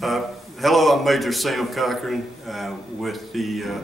Uh, hello, I'm Major Sam Cochran uh, with the uh,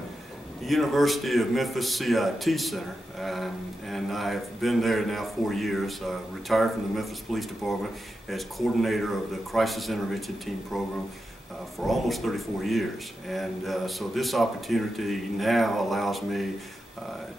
University of Memphis CIT Center, um, and I've been there now four years. I retired from the Memphis Police Department as coordinator of the Crisis Intervention Team program uh, for almost 34 years. And uh, so this opportunity now allows me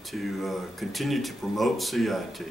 to continue to promote CIT.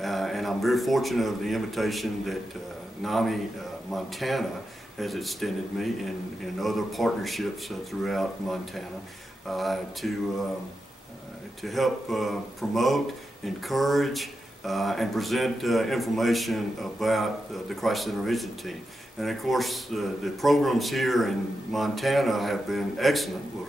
And I'm very fortunate of the invitation that NAMI Montana has extended me in, in other partnerships uh, throughout Montana uh, to, um, uh, to help uh, promote, encourage, uh, and present information about the crisis intervention team. And of course, the programs here in Montana have been excellent with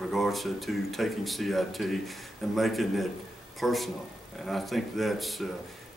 regards to, to taking CIT and making it personal. And I think that's,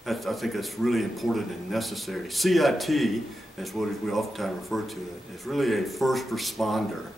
that's, I think that's really important and necessary. CIT as what we oftentimes refer to. It's really a first responder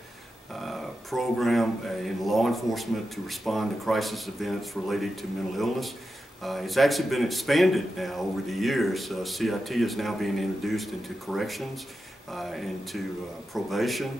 uh, program uh, in law enforcement to respond to crisis events related to mental illness. Uh, it's actually been expanded now over the years. Uh, CIT is now being introduced into corrections, uh, into uh, probation.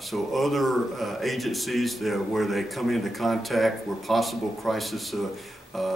so other agencies where they come into contact where possible crisis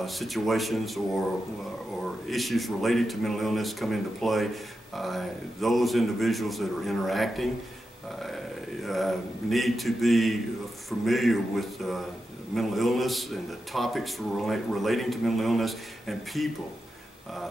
situations or, or issues related to mental illness come into play, uh, those individuals that are interacting uh, uh, need to be familiar with mental illness and the topics relate, relating to mental illness and people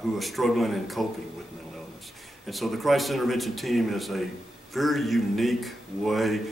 who are struggling and coping with mental illness. And so the crisis intervention team is a very unique way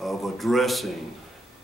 of addressing,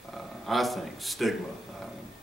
uh, I think, stigma.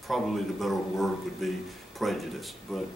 Probably the better word would be prejudice, but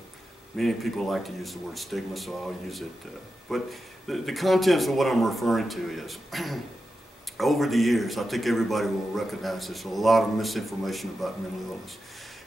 many people like to use the word stigma, so I'll use it uh, but the, the contents of what I'm referring to is, over the years, I think everybody will recognize there's a lot of misinformation about mental illness.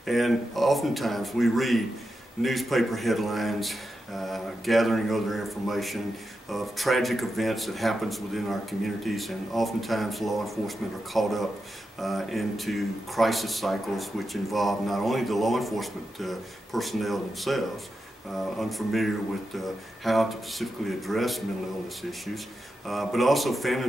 And oftentimes we read newspaper headlines, uh, gathering other information of tragic events that happens within our communities and oftentimes law enforcement are caught up uh, into crisis cycles which involve not only the law enforcement uh, personnel themselves uh, unfamiliar with uh, how to specifically address mental illness issues, uh, but also family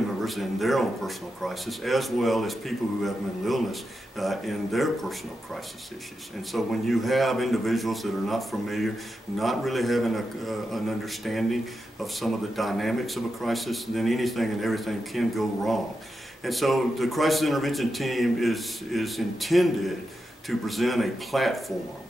members in their own personal crisis, as well as people who have mental illness uh, in their personal crisis issues. And so when you have individuals that are not familiar, not really having a, uh, an understanding of some of the dynamics of a crisis, then anything and everything can go wrong. And so the crisis intervention team is, is intended to present a platform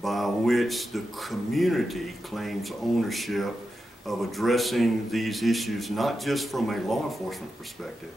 by which the community claims ownership of addressing these issues, not just from a law enforcement perspective,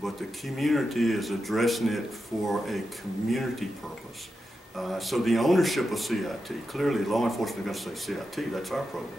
but the community is addressing it for a community purpose. Uh, so the ownership of CIT, clearly law enforcement is going to say CIT, that's our program.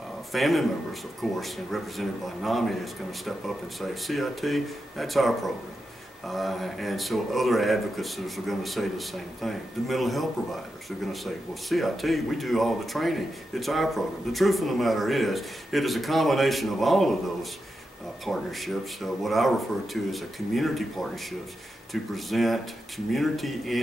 Uh, family members, of course, and represented by NAMI is going to step up and say CIT, that's our program. Uh, and so other advocates are going to say the same thing. The mental health providers are going to say, well, CIT, we do all the training. It's our program. The truth of the matter is, it is a combination of all of those uh, partnerships, uh, what I refer to as a community partnerships, to present community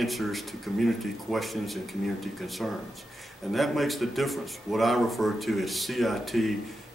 answers to community questions and community concerns. And that makes the difference. What I refer to as CIT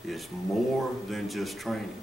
is more than just training.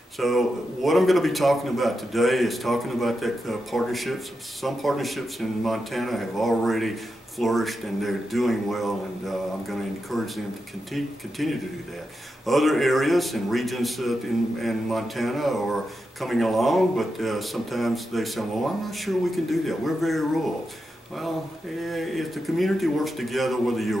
So what I'm going to be talking about today is talking about that uh, partnerships. Some partnerships in Montana have already flourished and they're doing well and uh, I'm going to encourage them to continue, continue to do that. Other areas and regions uh, in, in, Montana are coming along but uh, sometimes they say, well I'm not sure we can do that. We're very rural. Well, if the community works together, whether you're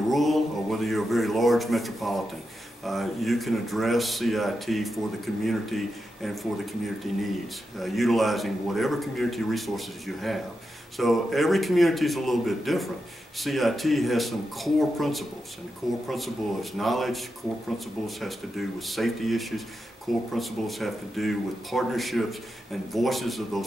rural or whether you're a very large metropolitan, uh, you can address CIT for the community and for the community needs, uh, utilizing whatever community resources you have. So every community is a little bit different. CIT has some core principles, and core principle is knowledge, core principles has to do with safety issues, core principles have to do with partnerships and voices of those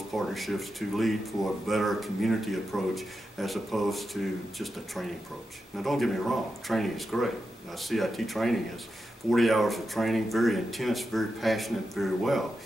partnerships to lead for a better community approach as opposed to just a training approach. Now don't get me wrong, training is great. Uh, CIT training is 40 hours of training, very intense, very passionate, very well.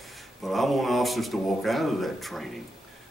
But I want officers to walk out of that training,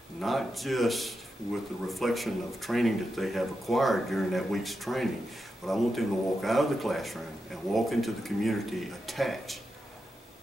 not just with the reflection of training that they have acquired during that week's training, but I want them to walk out of the classroom and walk into the community attached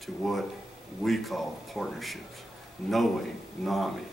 to what we call partnerships. Knowing NAMI,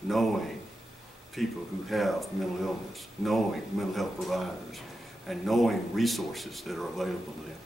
knowing people who have mental illness, knowing mental health providers, and knowing resources that are available to them.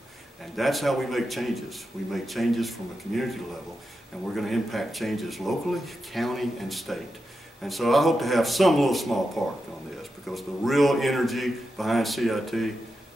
And that's how we make changes. We make changes from a community level, and we're going to impact changes locally, county, and state. And so I hope to have some little small part on this, because the real energy behind CIT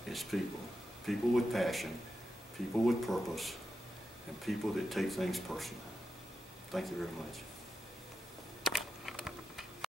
is people. People with passion, people with purpose, and people that take things personal. Thank you very much.